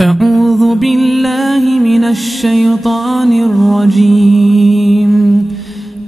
أعوذ بالله من الشيطان الرجيم.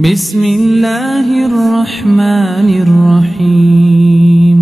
بسم الله الرحمن الرحيم.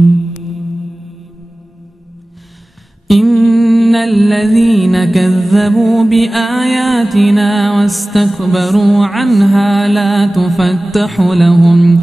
إن الذين كذبوا بآياتنا واستكبروا عنها لا تفتح لهم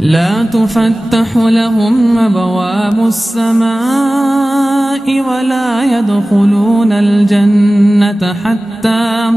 لا تفتح لهم أبواب السماء ولا يدخلون الجنة حتى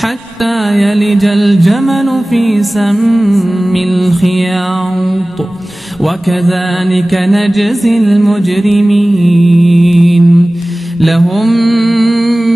حتى يلج الجمل في سم الخياط. وكذلك نجزي المجرمين. لهم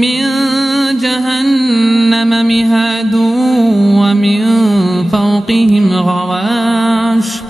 من جهنم مهاد ومن فوقهم غواش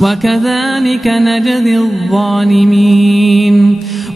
وكذلك نجزي الظالمين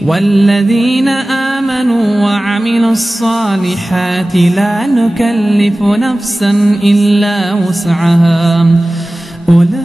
والذين آمنوا وعملوا الصالحات لا نكلف نفسا إلا وسعها. أولئك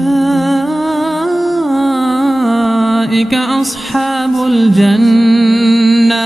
أصحاب الجنة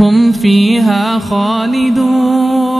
هم فيها خالدون.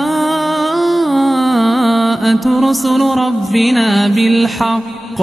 جاءت رسل ربنا بالحق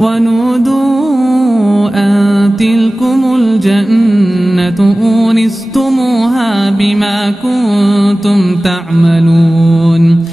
ونودوا أن تلكم الجنة أونستموها بما كنتم تعملون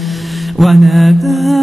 ونادى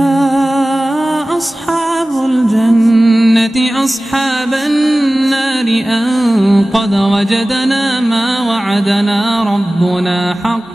أصحاب الجنة أصحاب النار أن قد وجدنا ما وعدنا ربنا حقا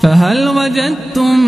فهل وجدتم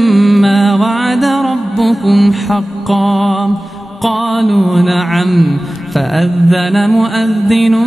ما وعد ربكم حقا؟ قالوا نعم. فأذن مؤذن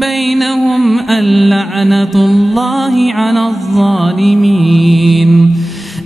بينهم اللعنة الله على الظالمين.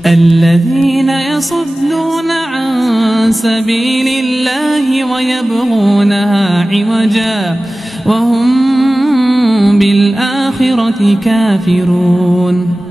الذين يصدون عن سبيل الله ويبغونها عوجا وهم بالآخرة كافرون.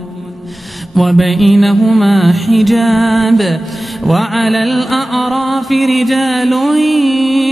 وبينهما حجاب وعلى الأعراف رجال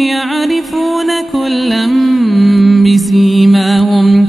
يعرفون كلا بسيماهم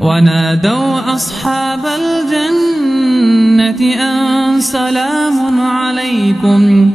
ونادوا أصحاب الجنة أن سلام عليكم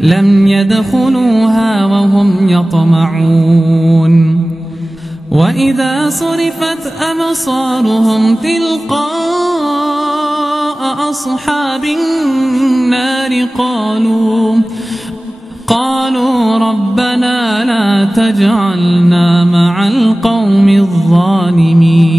لم يدخلوها وهم يطمعون وإذا صرفت أبصارهم تلقاء أصحاب النار قالوا قالوا ربنا لا تجعلنا مع القوم الظالمين.